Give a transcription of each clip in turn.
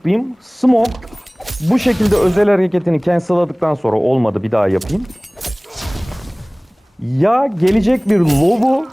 yapayım. Smoke bu şekilde özel hareketini cancel'ladıktan sonra olmadı bir daha yapayım. Ya gelecek bir low'u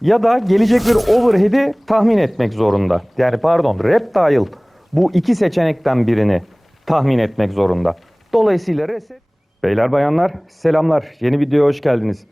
ya da gelecek bir overhead'i tahmin etmek zorunda. Yani pardon Reptile bu iki seçenekten birini tahmin etmek zorunda. Dolayısıyla reset. Beyler bayanlar selamlar. Yeni videoya hoş geldiniz.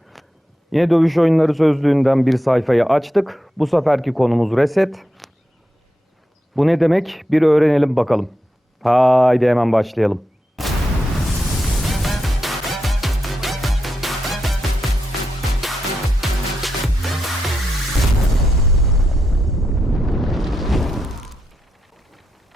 Yine dövüş oyunları sözlüğünden bir sayfayı açtık. Bu seferki konumuz reset. Bu ne demek? Bir öğrenelim bakalım. Haydi hemen başlayalım.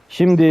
Şimdi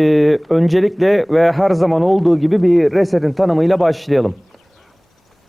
öncelikle ve her zaman olduğu gibi bir resetin tanımıyla başlayalım.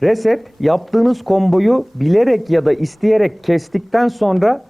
Reset yaptığınız komboyu bilerek ya da isteyerek kestikten sonra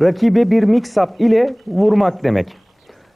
rakibe bir mix-up ile vurmak demek.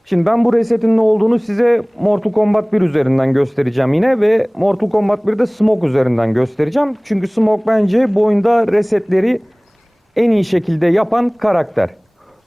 Şimdi ben bu resetin ne olduğunu size Mortal Kombat 1 üzerinden göstereceğim yine ve Mortal Kombat 1'de Smoke üzerinden göstereceğim. Çünkü Smoke bence bu oyunda resetleri en iyi şekilde yapan karakter.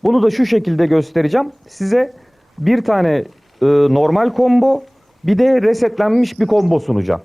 Bunu da şu şekilde göstereceğim. Size bir tane e, normal combo bir de resetlenmiş bir combo sunacağım.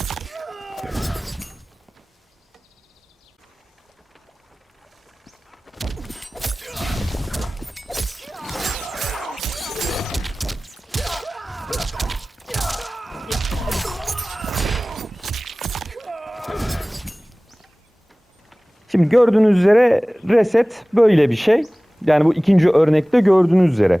Şimdi gördüğünüz üzere reset böyle bir şey. Yani bu ikinci örnekte gördüğünüz üzere.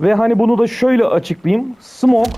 Ve hani bunu da şöyle açıklayayım. Smoke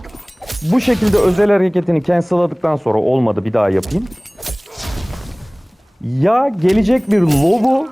bu şekilde özel hareketini cancel'ladıktan sonra olmadı bir daha yapayım. Ya gelecek bir low'u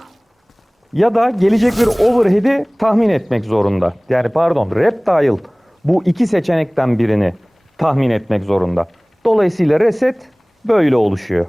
ya da gelecek bir overhead'i tahmin etmek zorunda. Yani pardon Reptile bu iki seçenekten birini tahmin etmek zorunda. Dolayısıyla reset böyle oluşuyor.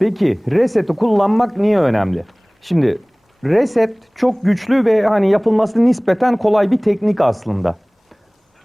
Peki reset'i kullanmak niye önemli? Şimdi reset çok güçlü ve hani yapılması nispeten kolay bir teknik aslında.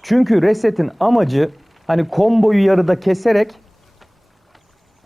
Çünkü reset'in amacı hani komboyu yarıda keserek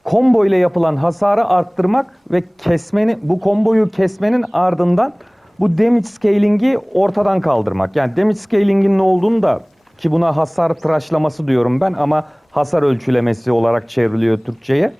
combo ile yapılan hasarı arttırmak ve kesmeni bu komboyu kesmenin ardından bu damage scaling'i ortadan kaldırmak. Yani damage scaling'in ne olduğunu da ki buna hasar tıraşlaması diyorum ben ama hasar ölçülemesi olarak çevriliyor Türkçe'ye.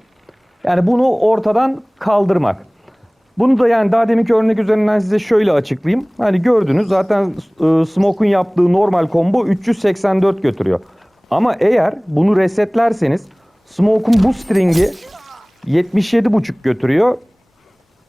Yani bunu ortadan kaldırmak. Bunu da yani daha deminki örnek üzerinden size şöyle açıklayayım. Hani gördünüz zaten e, Smoke'un yaptığı normal combo 384 götürüyor. Ama eğer bunu resetlerseniz Smoke'un bu string'i 77.5 götürüyor.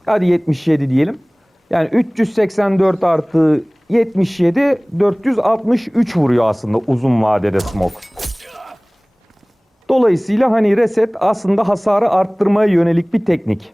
Hadi 77 diyelim. Yani 384 artı 77 463 vuruyor aslında uzun vadede Smoke. Dolayısıyla hani reset aslında hasarı arttırmaya yönelik bir teknik.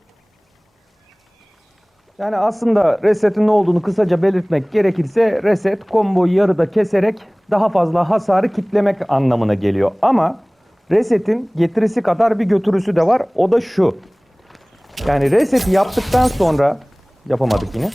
Yani aslında resetin ne olduğunu kısaca belirtmek gerekirse reset komboyu yarıda keserek daha fazla hasarı kitlemek anlamına geliyor. Ama resetin getirisi kadar bir götürüsü de var. O da şu. Yani reseti yaptıktan sonra yapamadık yine.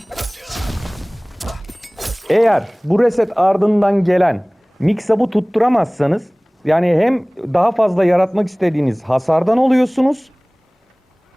Eğer bu reset ardından gelen mix-up'ı tutturamazsanız yani hem daha fazla yaratmak istediğiniz hasardan oluyorsunuz.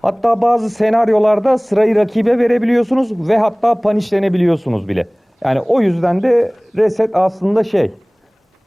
Hatta bazı senaryolarda sırayı rakibe verebiliyorsunuz ve hatta panişlenebiliyorsunuz bile. Yani o yüzden de reset aslında şey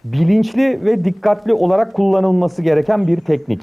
bilinçli ve dikkatli olarak kullanılması gereken bir teknik.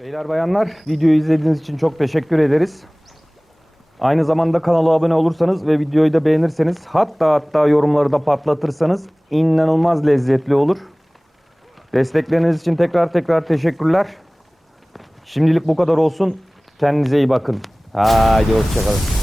Beyler bayanlar videoyu izlediğiniz için çok teşekkür ederiz. Aynı zamanda kanala abone olursanız ve videoyu da beğenirseniz hatta hatta yorumları da patlatırsanız inanılmaz lezzetli olur. Destekleriniz için tekrar tekrar teşekkürler. Şimdilik bu kadar olsun. Kendinize iyi bakın. Haydi hoşçakalın.